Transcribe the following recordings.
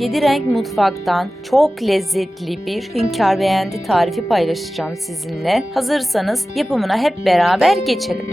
7 renk mutfaktan çok lezzetli bir hünkâr beğendi tarifi paylaşacağım sizinle. Hazırsanız yapımına hep beraber geçelim.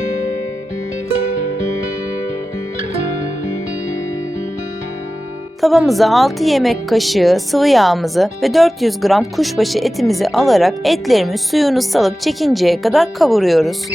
Tavamıza 6 yemek kaşığı sıvı yağımızı ve 400 gram kuşbaşı etimizi alarak etlerimiz suyunu salıp çekinceye kadar kavuruyoruz.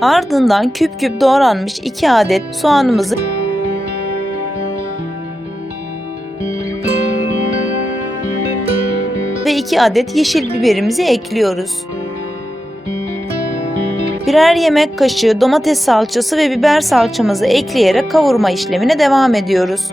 Ardından küp küp doğranmış 2 adet soğanımızı ve 2 adet yeşil biberimizi ekliyoruz. Birer yemek kaşığı domates salçası ve biber salçamızı ekleyerek kavurma işlemine devam ediyoruz.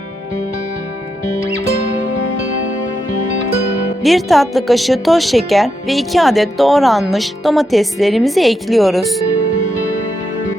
1 tatlı kaşığı toz şeker ve 2 adet doğranmış domateslerimizi ekliyoruz.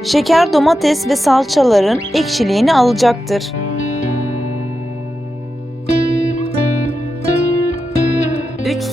Şeker, domates ve salçaların ekşiliğini alacaktır.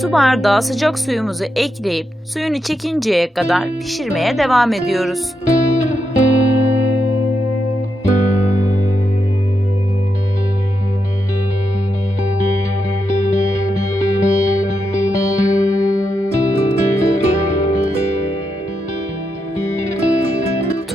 Su bardağı sıcak suyumuzu ekleyip suyunu çekinceye kadar pişirmeye devam ediyoruz.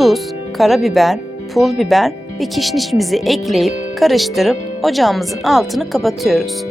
Tuz, karabiber, pul biber ve kişnişimizi ekleyip karıştırıp ocağımızın altını kapatıyoruz.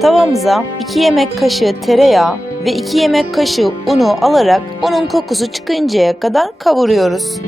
Tavamıza 2 yemek kaşığı tereyağı ve 2 yemek kaşığı unu alarak unun kokusu çıkıncaya kadar kavuruyoruz.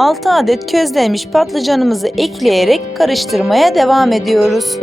Altı adet közlenmiş patlıcanımızı ekleyerek karıştırmaya devam ediyoruz.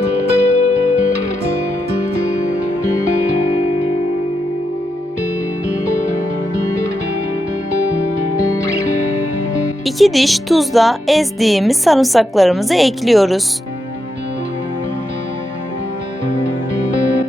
2 diş tuzla ezdiğimiz sarımsaklarımızı ekliyoruz.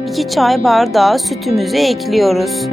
2 çay bardağı sütümüzü ekliyoruz.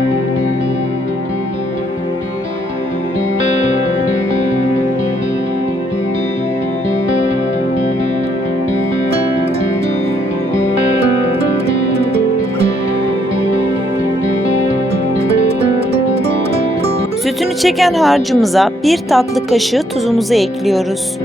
Sütünü çeken harcımıza bir tatlı kaşığı tuzumuzu ekliyoruz.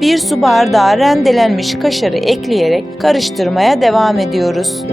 Bir su bardağı rendelenmiş kaşarı ekleyerek karıştırmaya devam ediyoruz.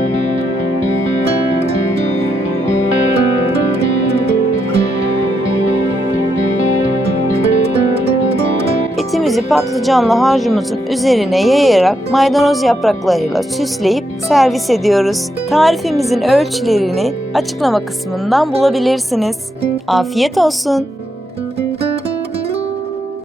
Etimizi patlıcanlı harcımızın üzerine yayarak maydanoz yapraklarıyla süsleyip servis ediyoruz. Tarifimizin ölçülerini açıklama kısmından bulabilirsiniz. Afiyet olsun.